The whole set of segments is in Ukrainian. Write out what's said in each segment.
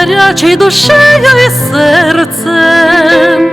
гарячий душею і серцем,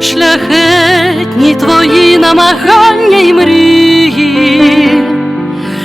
шляхетні твої намагання і мрії,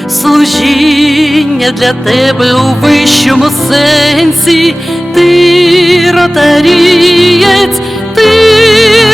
служіння для тебе у вищому сенсі, ти ротарієць, ти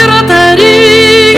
ротарієць.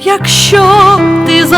Якщо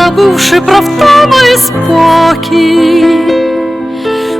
забувши про втому і спокій,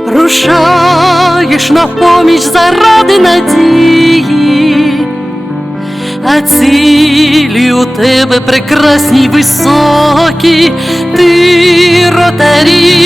рушаєш на поміч заради надії, а цілі у тебе прекрасні високі, ти ротарієць,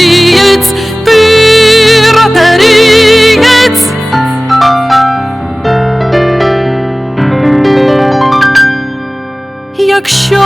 Якщо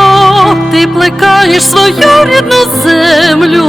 ти плекаєш свою рідну землю,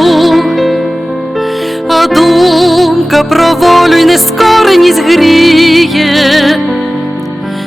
а думка про волю й нескореність гріє,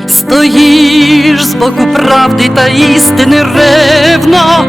стоїш з боку правди та істини ревно,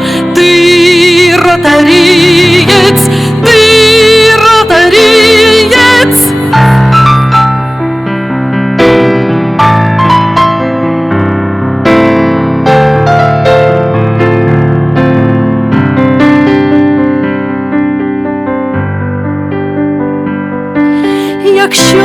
Якщо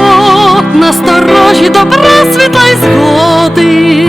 насторожі добра світла й згоди,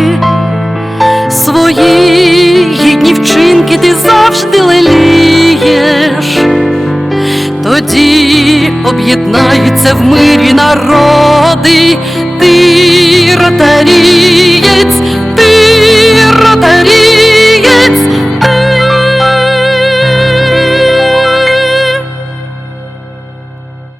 свої гідні вчинки ти завжди лелієш, тоді об'єднаються в мирі народи, ти ротарієць,